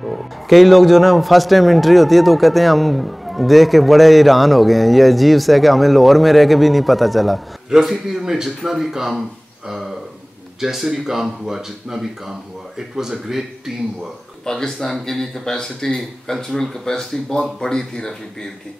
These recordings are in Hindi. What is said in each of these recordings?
तो कई लोग जो ना फ़र्स्ट टाइम एंट्री होती है तो कहते हैं, हम देख के बड़े हैरान हो गए हैं। ये अजीब सा कि हमें लाहौर में रह के भी नहीं पता चला। रफ़ी पीर में जितना भी काम जैसे भी काम हुआ, जितना भी काम हुआ it was a great team work Pakistan के लिए कैपेसिटी कल्चरल कैपेसिटी बहुत बड़ी थी रफ़ी पीर की।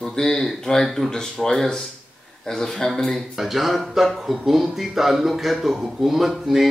तो they try to destroy as a family जहाँ तक हुकूमती ताल्लुक है तो हुकूमत ने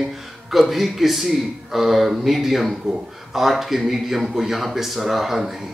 कभी किसी मीडियम को आर्ट के मीडियम को यहाँ पे सराहा नहीं।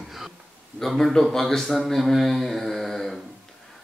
गवर्नमेंट ऑफ़ पाकिस्तान ने हमें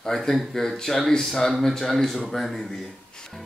आई थिंक चालीस साल में चालीस रुपए नहीं दिए।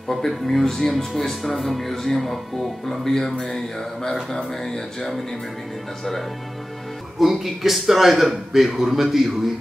पपेट म्यूजियम्स को इस तरह का म्यूज़ियम आपको कोलंबिया में या अमेरिका में या जर्मनी में भी नहीं नज़र आया उनकी किस तरह इधर बेहुरमती हुई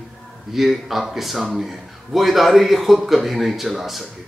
ये आपके सामने है। वो इदारे ये खुद कभी नहीं चला सके।